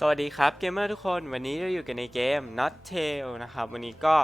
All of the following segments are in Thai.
สวัสดีครับเกมเมอร์ทุกคนวันนี้เราอยู่กันในเกม Not Tail นะครับ วันนี้ก็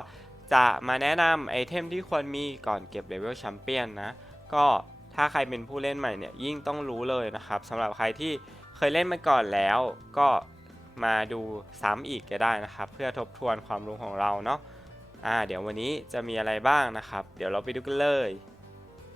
จะมาแนะนำไอเทมที่ควรมีก่อนเก็บเลเวลแชมเปี้ยนนะ ก็ถ้าใครเป็นผู้เล่นใหม่เนี่ยยิ่งต้องรู้เลยนะครับสำหรับใครที่เคยเล่นมาก่อนแล้ว ก็มาดูซ้ำอีกก็ได้นะครับ เพื่อทบทวนความรู้ของเราเนาะอ่าเดี๋ยววันนี้จะมีอะไรบ้างนะครับ เดี๋ยวเราไปดูกันเลย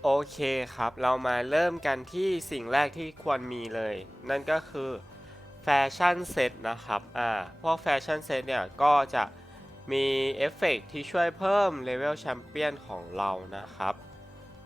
โอเคครับ เรามาเริ่มกันที่สิ่งแรกที่ควรมีเลย นั่นก็คือ แฟชั่นเซตนะครับ อ่า พวกแฟชั่นเซตเนี่ย ก็จะมีเอฟเฟกต์ที่ช่วยเพิ่มเลเวลแชมเปี้ยนของเรานะครับ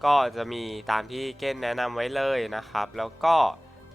ก็จะมีตามที่เก้นแนะนำไว้เลยนะครับ แล้วก็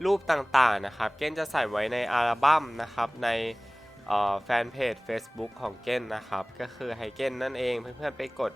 รูปต่างๆนะครับ เก้นจะใส่ไว้ในอัลบั้มนะครับ ในแฟนเพจ Facebook ของเก้นนะครับ ก็คือไฮเก้นนั่นเอง เพื่อนๆไปกด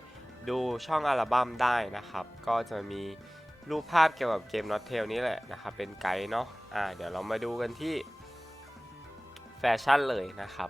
ดูช่องอัลบั้มได้นะครับ ก็จะมีรูปภาพเกี่ยวกับเกม Not Tail นี้แหละนะครับ เป็นไกด์เนาะ อ่า เดี๋ยวเรามาดูกันที่ แฟชั่นเลยนะครับ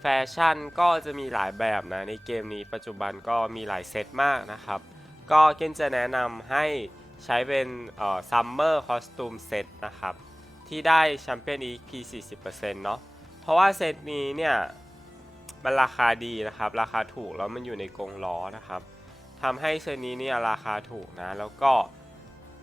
แฟชั่นก็จะมีหลายแบบนะ ในเกมนี้ปัจจุบันก็มีหลายเซตมากนะครับ ก็เกนจะแนะนำให้ใช้เป็นซัมเมอร์คอสตูมเซตนะครับ ที่ได้แชมเปี้ยน EP 40%เนาะเพราะว่าเซตนี้เนี่ยมันราคาดีนะครับ ราคาถูกแล้วมันอยู่ในกรงล้อนะครับทำให้เซตนี้เนี่ยราคาถูกนะ แล้วก็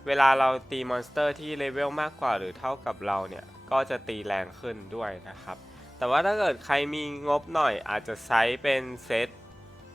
เวลาเราตีมอนสเตอร์ที่เลเวลมากกว่าหรือเท่ากับเราเนี่ย ก็จะตีแรงขึ้นด้วยนะครับ แต่ว่าถ้าเกิดใครมีงบหน่อยอาจจะใช้เป็นเซต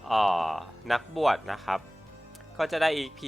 เอ่อนักบวชนะครับ ก็จะได้ EP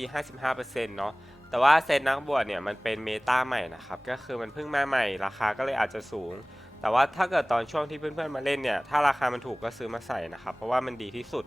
55%เนาะแต่ว่าเซตนักบวชเนี่ยมันเป็นเมตาใหม่นะครับ ก็คือมันเพิ่งมาใหม่ราคาก็เลยอาจจะสูง แต่ว่าถ้าเกิดตอนช่วงที่เพื่อนๆมาเล่นเนี่ย ถ้าราคามันถูกก็ซื้อมาใส่นะครับ เพราะว่ามันดีที่สุด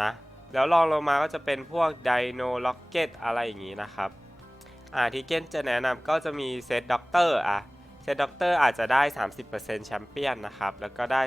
นะ แล้วรองลงมาก็จะเป็นพวกไดโนล็อกเก็ตอะไรอย่างนี้นะครับ อ่าที่เก้นจะแนะนำก็จะมีเซตด็อกเตอร์อะ เซตด็อกเตอร์อาจจะได้ 30%แชมเปี้ยนนะครับ แล้วก็ได้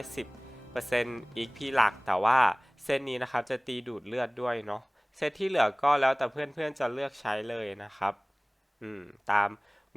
10% EP หลัก แต่ว่าเซตนี้นะครับจะตีดูดเลือดด้วยเนาะ เซตที่เหลือก็แล้วแต่เพื่อนๆจะเลือกใช้เลยนะครับ อืม ตาม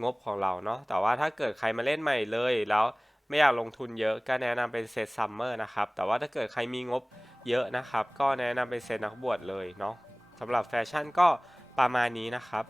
งบของเราเนาะ แต่ว่าถ้าเกิดใครมาเล่นใหม่เลย แล้วไม่อยากลงทุนเยอะก็แนะนำเป็นเซตซัมเมอร์นะครับ แต่ว่าถ้าเกิดใครมีงบเยอะนะครับ ก็แนะนำเป็นเซตนักบวชเลยเนาะสำหรับแฟชั่นก็ประมาณนี้นะครับ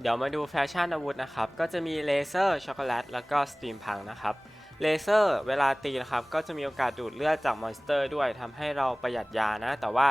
เดี๋ยวมาดูแฟชั่นอาวุธนะครับ ก็จะมีเลเซอร์ช็อกโกแลตแล้วก็สตรีมพังนะครับ เลเซอร์เวลาตีนะครับ ก็จะมีโอกาสดูดเลือดจากมอนสเตอร์ด้วยทำให้เราประหยัดยานะ แต่ว่า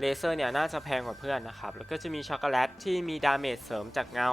เลเซอร์เนี่ยน่าจะแพงกว่าเพื่อนนะครับ แล้วก็จะมีช็อกโกแลตที่มีดาเมจเสริมจากเงา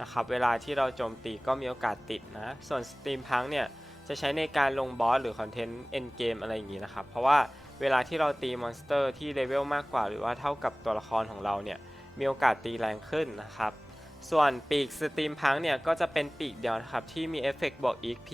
นะครับ เวลาที่เราโจมตีก็มีโอกาสติดนะ ส่วนสตรีมพังเนี่ยจะใช้ในการลงบอสหรือคอนเทนต์เอ็นเกมอะไรอย่างนี้นะครับ เพราะว่าเวลาที่เราตีมอนสเตอร์ที่เลเวลมากกว่า หรือว่าเท่ากับตัวละครของเราเนี่ยมีโอกาสตีแรงขึ้นนะครับ ส่วนปีกสตรีมพังเนี่ยก็จะเป็นปีกเดียวนะครับที่มีเอฟเฟกต์บวก EP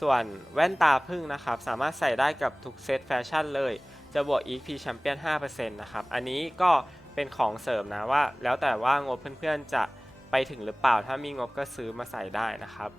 ส่วนแว่นตาพึ่งนะครับสามารถใส่ได้กับทุกเซตแฟชั่นเลย จะบวก EP แชมเปี้ยน5%นะครับอันนี้ก็เป็นของเสริมนะว่า แล้วแต่ว่างบเพื่อนๆจะไปถึงหรือเปล่าถ้ามีงบก็ซื้อมาใส่ได้นะครับ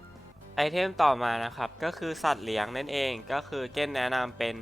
ไอเทมต่อมานะครับก็คือสัตว์เลี้ยงนั่นเองก็คือเก้นแนะนำเป็น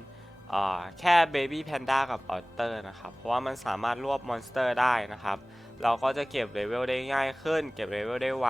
เอ่อแค่ Baby Panda กับออเตอร์นะครับ เพราะว่ามันสามารถรวบมอนสเตอร์ได้นะครับ เราก็จะเก็บเลเวลได้ง่ายขึ้น เก็บเลเวลได้ไว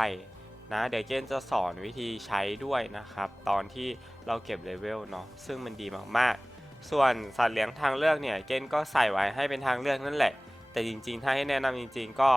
นะเดี๋ยวเก้นจะสอนวิธีใช้ด้วยนะครับ ตอนที่เราเก็บเลเวลเนาะซึ่งมันดีมากๆ ส่วนสัตว์เลี้ยงทางเลือกเนี่ยเก้นก็ใส่ไว้ให้เป็นทางเลือกนั่นแหละ แต่จริงๆ ถ้าให้แนะนำจริง ๆ ก็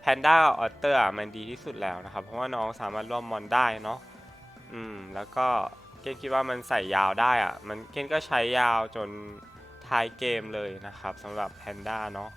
แพนด้าออเตอร์มันดีที่สุดแล้วนะครับ เพราะว่าน้องสามารถร่วมมอนได้เนาะอืมแล้วก็เก้นคิดว่ามันใส่ยาวได้อะมันเก้นก็ใช้ยาวจนท้ายเกมเลยนะครับสำหรับแพนด้าเนาะ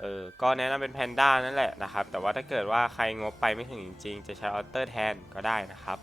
เออก็แนะนำเป็นแพนด้านั่นแหละนะครับ แต่ว่าถ้าเกิดว่าใครงบไปไม่ถึงจริง ๆ จะใช้ออเตอร์แทนก็ได้นะครับ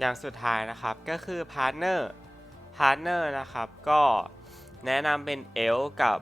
อย่างสุดท้ายนะครับก็คือพาร์ t เนอร์พาร์ t เนอร์นะครับก็แนะนำเป็นเอลกับ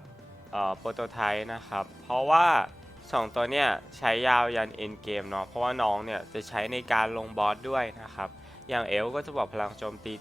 เอ่อโปรโตไทป์นะครับ เพราะว่า 2 ตัวเนี้ยใช้ยาวยันเอ็นเกมเนาะเพราะว่าน้องเนี่ยจะใช้ในการลงบอสด้วยนะครับ อย่างเอลก็จะบอกพลังโจมตี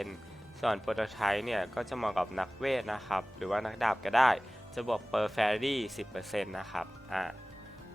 7%ส่วนโปรโตไทป์เนี่ยก็จะเหมาะกับนักเวทนะครับ หรือว่านักดาบก็ได้ จะบวกเปอร์แฟรี่10%นะครับอ่า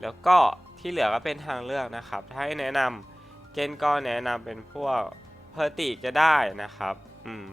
แล้วก็ที่เหลือก็เป็นทางเลือกนะครับ ถ้าให้แนะนำเกนก็แนะนำเป็นพวกเพอร์ติก็ได้นะครับอืม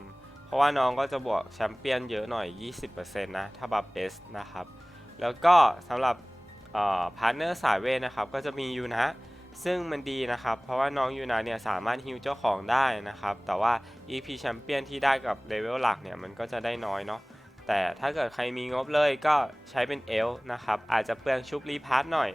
เพราะว่าน้องก็จะบวกแชมเปี้ยนเยอะหน่อย 20%นะถ้าบัฟเอสนะครับ แล้วก็สำหรับพาร์เนอร์สายเวทนะครับ ก็จะมียูนะซึ่งมันดีนะครับ เพราะว่าน้องยูนะเนี่ยสามารถฮิวเจ้าของได้นะครับ แต่ว่า EP แชมเปี้ยนที่ได้กับเลเวลหลักเนี่ยมันก็จะได้น้อยเนาะ แต่ถ้าเกิดใครมีงบเลยก็ใช้เป็นเอลนะครับ อาจจะเปลืองชุบรีพาร์ทหน่อย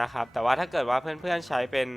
นะครับ แต่ว่าถ้าเกิดว่าเพื่อนๆใช้เป็น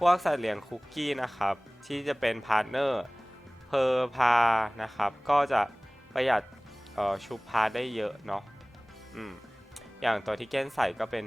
พวกสัตว์เลี้ยงคุกกี้นะครับ ที่จะเป็นพาร์ทเนอร์เพอร์พานะครับ ก็จะประหยัดชุบพาร์ตได้เยอะเนาะอืมอย่างตัวที่เก้นใส่ก็เป็น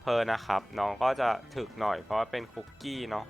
เพอร์นะครับ น้องก็จะถึกหน่อยเพราะว่าเป็นคุกกี้เนาะ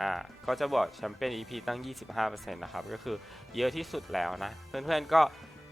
อ่าก็จะบวกแชมเปี้ยน EP ตั้ง 25%นะครับ ก็คือเยอะที่สุดแล้วนะ เพื่อนๆก็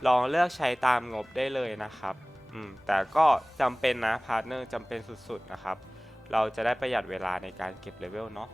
ลองเลือกใช้ตามงบได้เลยนะครับอืมแต่ก็จำเป็นนะพาร์ทเนอร์จำเป็นสุดๆนะครับ เราจะได้ประหยัดเวลาในการเก็บเลเวลเนาะ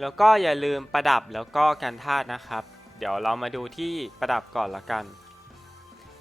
แล้วก็อย่าลืมประดับแล้วก็การธาตุนะครับ เดี๋ยวเรามาดูที่ประดับก่อนละกัน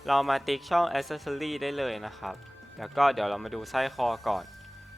เรามาติ๊กช่อง Accessory ได้เลยนะครับ แล้วก็เดี๋ยวเรามาดูไส้คอก่อน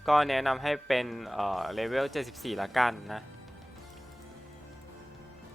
ก็แนะนำให้เป็นเอ่อเลเวล 74 ละกันนะ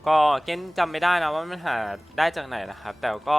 ก็เก้นจำไม่ได้นะว่ามันหาได้จากไหนนะครับ แต่ก็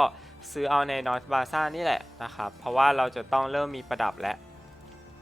ซื้อเอาใน North Plaza นี่แหละนะครับ เพราะว่าเราจะต้องเริ่มมีประดับแล้ว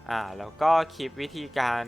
อ่าแล้วก็คลิปวิธีการ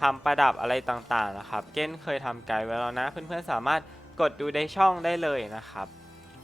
ทำประดับอะไรต่างๆนะครับ เก้นเคยทำไกด์ไว้แล้วนะ เพื่อนๆสามารถกดดูในช่องได้เลยนะครับ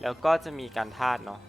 แล้วก็จะมีการธาตุเนาะ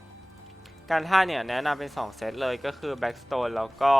การธาตุเนี่ยแนะนำเป็น 2 เซตเลยก็คือ Backstone แล้วก็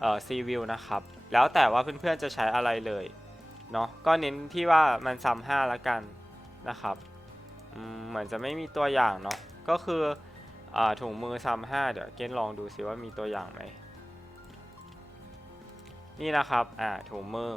เอ่อ Sea View นะครับ แล้วแต่ว่าเพื่อนๆจะใช้อะไรเลย เนาะก็เน้นที่ว่ามันซ้ำห้าละกันนะครับเหมือนจะไม่มีตัวอย่างเนาะก็คืออถุงมือซ้ำห้าเดี๋ยวเก้นลองดูซิว่ามีตัวอย่างไหมนี่นะครับอ่าถุงมือ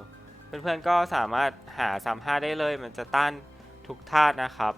เพื่อนๆก็สามารถหาซ้ำห้าได้เลย มันจะต้านทุกธาตุนะครับ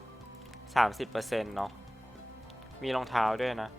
30%เนาะมีรองเท้าด้วยนะ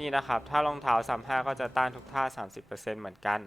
นี่นะครับ ถ้ารองเท้าซ้ำห้าก็จะต้านทุกธาตุ30%เหมือนกัน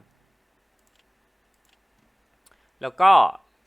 แล้วก็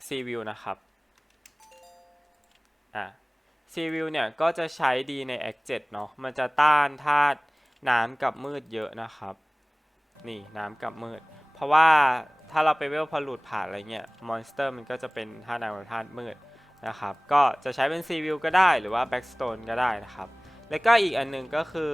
C view นะครับอ่า C view เนี่ยก็จะใช้ดีใน Act 7เนาะมันจะต้านธาตุน้ำกับมืดเยอะนะครับ นี่น้ำกับมืด เพราะว่าถ้าเราไปเวลพอหลุดผ่านอะไรเงี้ยมอนสเตอร์มันก็จะเป็นท่าน้ำกับท่ามืดนะครับ ก็จะใช้เป็นซีวิวก็ได้หรือว่าแบ็กสโตนก็ได้นะครับ แล้วก็อีกอันหนึงก็คือ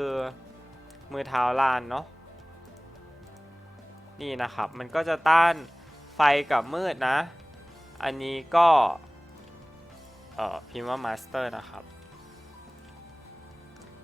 มือเท้าลานเนาะนี่นะครับ มันก็จะต้าน ไฟกับมืดนะ อันนี้ก็เอ่อพิมพ์ว่ามาสเตอร์นะครับ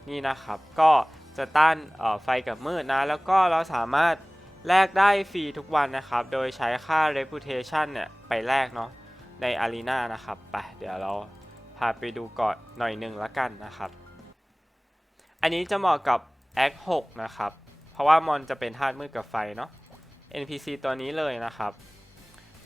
นี่นะครับก็จะต้านเอ่อไฟกับมืดนะ แล้วก็เราสามารถแลกได้ฟรีทุกวันนะครับ โดยใช้ค่า reputation เนี่ยไปแลกเนาะใน Arena นะครับไปเดี๋ยวเราพาไปดูก่อนหน่อยหนึ่งละกันนะครับ อันนี้จะเหมาะกับ Act 6นะครับ เพราะว่ามอนจะเป็นธาตุมืดกับไฟเนาะ NPC ตัวนี้เลยนะครับ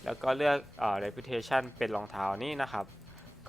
แล้วก็เลือกเอ่อ reputation เป็นรองเท้านี่นะครับ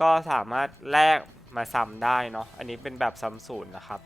ก็สามารถแลกมาซ้ำได้เนาะอันนี้เป็นแบบซ้ำศูนย์นะครับ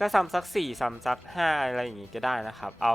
ก็ซ้ำสัก 4ซ้ำสัก 5 อะไรอย่างงี้ก็ได้นะครับ เอา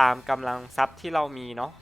ตามกำลังทรัพย์ที่เรามีเนาะ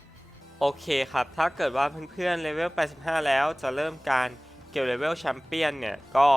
โอเคครับ ถ้าเกิดว่าเพื่อนๆเลเวล 85 แล้วจะเริ่มการเกี่ยวเลเวลแชมเปี้ยนเนี่ย ก็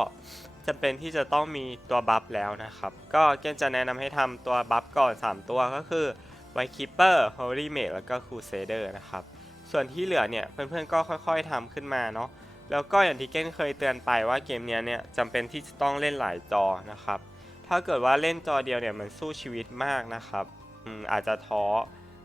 จะเป็นที่จะต้องมีตัวบัฟแล้วนะครับ ก็เกนจะแนะนำให้ทำตัวบัฟก่อน 3 ตัวก็คือไวคิปเปอร์ฮอลลี่เมดแล้วก็คูเซเดอร์นะครับ ส่วนที่เหลือเนี่ยเพื่อนๆก็ค่อยๆทำขึ้นมาเนาะแล้วก็อย่างที่เก้นเคยเตือนไปว่าเกมเนี้ยเนี่ยจำเป็นที่จะต้องเล่นหลายจอนะครับ ถ้าเกิดว่าเล่นจอเดียวเนี่ยมันสู้ชีวิตมากนะครับอืมอาจจะท้อ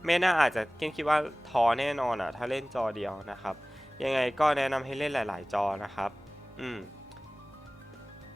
ไม่น่าอาจจะเก้นคิดว่าท้อแน่นอนอะถ้าเล่นจอเดียวนะครับ ยังไงก็แนะนำให้เล่นหลาย ๆ จอนะครับ อืม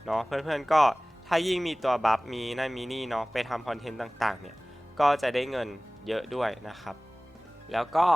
เนาะเพื่อนๆก็ถ้ายิ่งมีตัวบัฟมีนั่นมีนี่เนาะไปทำคอนเทนต์ต่างๆ เนี่ยก็จะได้เงินเยอะด้วยนะครับ แล้วก็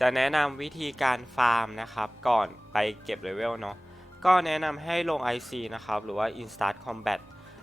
จะแนะนำวิธีการฟาร์มนะครับก่อนไปเก็บเลเวลเนาะก็แนะนำให้ลง IC นะครับหรือว่า Instart Combat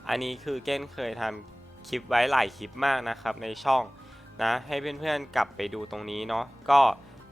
อันนี้คือเก้นเคยทำคลิปไว้หลายคลิปมากนะครับในช่องนะให้เพื่อนๆกลับไปดูตรงนี้เนาะก็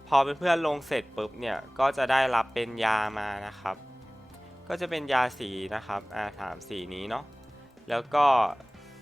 พอเพื่อนๆลงเสร็จปุ๊บเนี่ยก็จะได้รับเป็นยามานะครับ ก็จะเป็นยาสีนะครับอ่าถามสีนี้เนาะแล้วก็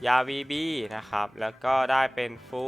ยา VB นะครับแล้วก็ได้เป็นฟู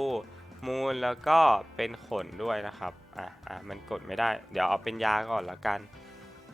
มูลแล้วก็เป็นขนด้วยนะครับอะอะมันกดไม่ได้ เดี๋ยวเอาเป็นยาก่อนละกัน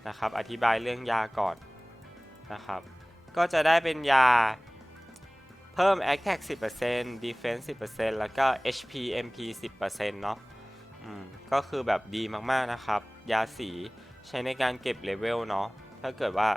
นะครับ อธิบายเรื่องยาก่อนนะครับ ก็จะได้เป็นยาเพิ่ม Attack 10% Defense 10%แล้วก็ HP MP 10%เนาะอืมก็คือแบบดีมากๆนะครับ ยาสีใช้ในการเก็บเลเวลเนาะถ้าเกิดว่า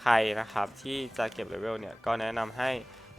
ใครนะครับที่จะเก็บเลเวลเนี่ยก็แนะนำให้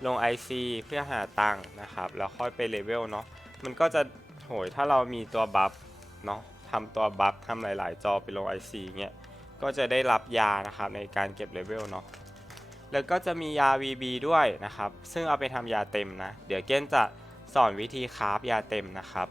ลง IC เพื่อหาตังค์นะครับ แล้วค่อยไปเลเวลเนาะ มันก็จะโหยถ้าเรามีตัวบัฟเนาะทำตัวบัฟทำหลาย ๆ จอไปลง IC เงี้ยก็จะได้รับยานะครับในการเก็บเลเวลเนาะแล้วก็จะมียา VB ด้วยนะครับ ซึ่งเอาไปทำยาเต็มนะ เดี๋ยวเก้นจะสอนวิธีคราฟยาเต็มนะครับ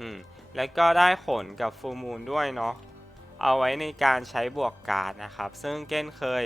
อืมแล้วก็ได้ขนกับฟูมูลด้วยเนาะเอาไว้ในการใช้บวกการ์ดนะครับ ซึ่งเก้นเคย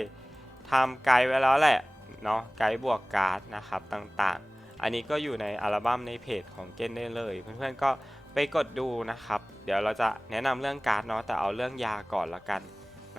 ทำไกด์ไว้แล้วแหละเนาะไกด์บวกการ์ดนะครับต่างๆ อันนี้ก็อยู่ในอัลบั้มในเพจของเก้นได้เลย เพื่อนๆก็ไปกดดูนะครับ เดี๋ยวเราจะแนะนำเรื่องการ์ดเนาะแต่เอาเรื่องยาก่อนละกัน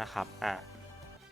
นะครับอะ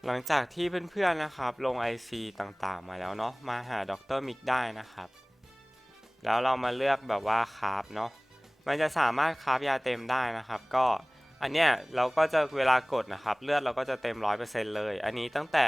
หลังจากที่เพื่อนๆนะครับ ลง IC ต่างๆ มาแล้วเนาะมาหาดรมิกได้นะครับ แล้วเรามาเลือกแบบว่าคราฟเนาะมันจะสามารถคราฟยาเต็มได้นะครับ ก็อันเนี้ยเราก็จะเวลากดนะครับ เลือดเราก็จะเต็ม 100%เลย อันนี้ตั้งแต่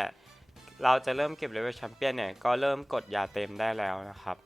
เราจะเริ่มเก็บเลเวลแชมเปี้ยนเนี่ยก็เริ่มกดยาเต็มได้แล้วนะครับ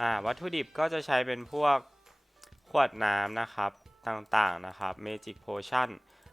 อ่าวัตถุดิบก็จะใช้เป็นพวกขวดน้ำนะครับต่างๆนะครับ Magic Potion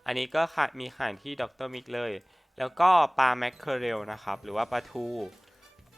อันนี้ก็มีขายที่ดรมิกเลย แล้วก็ปลาแมคเคอเรลนะครับหรือว่าปลาทู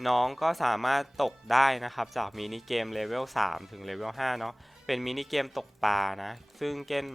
น้องก็สามารถตกได้นะครับจากมินิเกมเลเวล3ถึงเลเวล5เนาะเป็นมินิเกมตกปลานะซึ่งเกน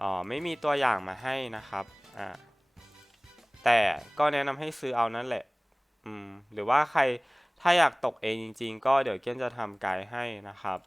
อ๋อไม่มีตัวอย่างมาให้นะครับอ่าแต่ก็แนะนำให้ซื้อเอานั่นแหละอืมหรือว่าใคร ถ้าอยากตกเองจริง ๆ ก็เดี๋ยวเกียนจะทำไกด์ให้นะครับ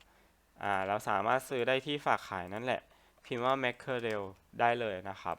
อ่าเราสามารถซื้อได้ที่ฝากขายนั่นแหละ พิมพ์ว่า m a c k e r e l ได้เลยนะครับ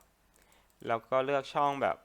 แล้วก็เลือกช่องแบบ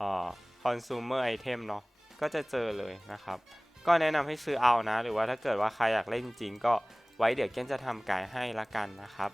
อ่า consumer item เนาะก็จะเจอเลยนะครับ ก็แนะนำให้ซื้อเอานะ หรือว่าถ้าเกิดว่าใครอยากเล่นจริงๆก็ไว้เดี๋ยวเก้นจะทำไกด์ให้ละกันนะครับ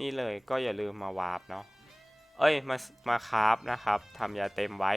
นี่เลยก็อย่าลืมมาวาร์ปเนาะเอ้ยมามาคราฟนะครับทำยาเต็มไว้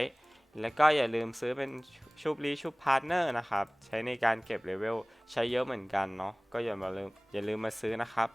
แล้วก็อย่าลืมซื้อเป็นชุบรีชุบพาร์ทเนอร์นะครับ ใช้ในการเก็บเลเวลใช้เยอะเหมือนกันเนาะก็อย่ามาลืมอย่าลืมมาซื้อนะครับ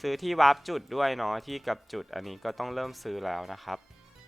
ซื้อที่วาร์ปจุดด้วยเนาะที่กับจุดอันนี้ก็ต้องเริ่มซื้อแล้วนะครับ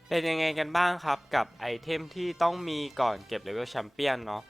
เป็นยังไงกันบ้างครับกับไอเทมที่ต้องมีก่อนเก็บเลเวลแชมเปี้ยนเนาะ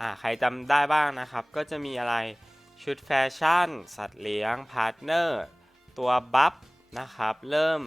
อ่าใครจำได้บ้างนะครับ ก็จะมีอะไรชุดแฟชั่น สัตว์เลี้ยงพาร์ทเนอร์ตัวบัฟนะครับ เริ่ม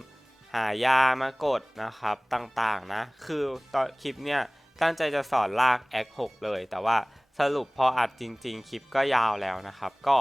หายามากดนะครับต่างๆนะ คือตอนคลิปเนี่ย ตั้งใจจะสอนลากแอค6เลย แต่ว่าสรุปพออัดจริง ๆ คลิปก็ยาวแล้วนะครับ ก็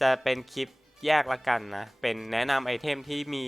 จะเป็นคลิปแยกละกันนะ เป็นแนะนำไอเทมที่มี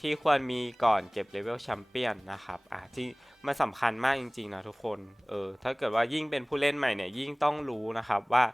ที่ควรมีก่อนเก็บเลเวลแชมเปี้ยนนะครับอ่าที่มันสำคัญมากจริงๆนะทุกคน เออ ถ้าเกิดว่ายิ่งเป็นผู้เล่นใหม่เนี่ยยิ่งต้องรู้นะครับว่า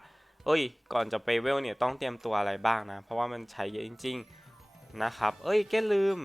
เอ้ย ก่อนจะไปเวลเนี่ยต้องเตรียมตัวอะไรบ้างนะ เพราะว่ามันใช้เยอะจริงๆนะครับ เอ้ยแกลืม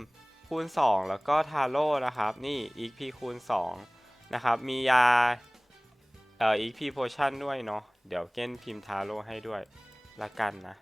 คูณ 2 แล้วก็ทาโร่นะครับ นี่ EXP คูณ 2 นะครับ มียาเอ่อ EXP potion ด้วยเนาะเดี๋ยวเก้นพิมพ์ทาโร่ให้ด้วยละกันนะ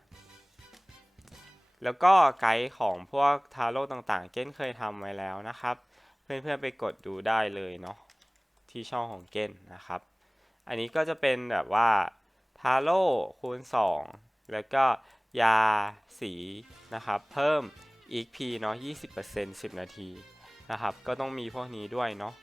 แล้วก็ไกด์ของพวกทาโร่ต่างๆ เก้นเคยทำไว้แล้วนะครับ เพื่อนๆไปกดดูได้เลยเนาะที่ช่องของเก้นนะครับ อันนี้ก็จะเป็นแบบว่าทาโร่คูณ 2 แล้วก็ยาสีนะครับ เพิ่ม EXP เนาะ20% 10 นาทีนะครับ ก็ต้องมีพวกนี้ด้วยเนาะ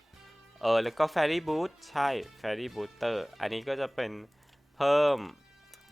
เออแล้วก็ Fairy Boot ใช่ Fairy Booster อันนี้ก็จะเป็นเพิ่ม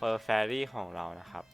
Per Fairy ของเรานะครับ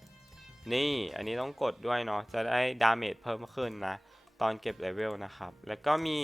นี่อันนี้ต้องกดด้วยเนาะจะได้ดาเมจเพิ่มขึ้นนะ ตอนเก็บเลเวลนะครับ แล้วก็มี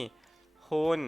คูณ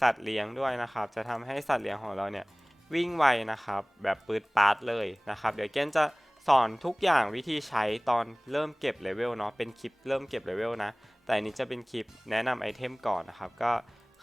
สัตว์เลี้ยงด้วยนะครับ จะทำให้สัตว์เลี้ยงของเราเนี่ยวิ่งไวนะครับ แบบปืดปาร์ตเลยนะครับ เดี๋ยวเกนจะสอนทุกอย่างวิธีใช้ตอนเริ่มเก็บเลเวลเนาะเป็นคลิปเริ่มเก็บเลเวลนะ แต่อันนี้จะเป็นคลิปแนะนำไอเทมก่อนนะครับก็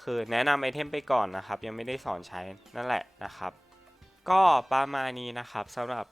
คือแนะนำไอเทมไปก่อนนะครับ ยังไม่ได้สอนใช้นั่นแหละนะครับ ก็ประมาณนี้นะครับสำหรับ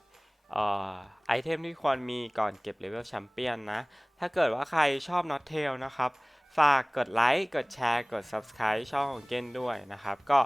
ออไอเทมที่ควรมีก่อนเก็บเลเวลแชมเปี้ยนนะ ถ้าเกิดว่าใครชอบน็อตเทลนะครับ ฝากกดไลค์ กดแชร์ กด Subscribe ช่องของเก้นด้วยนะครับ ก็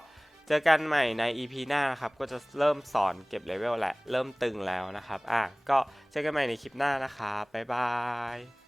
เจอกันใหม่ใน EP หน้านะครับ ก็จะเริ่มสอนเก็บเลเวลแหละ เริ่มตึงแล้วนะครับ อะ ก็เจอกันใหม่ในคลิปหน้านะครับ บ๊ายบาย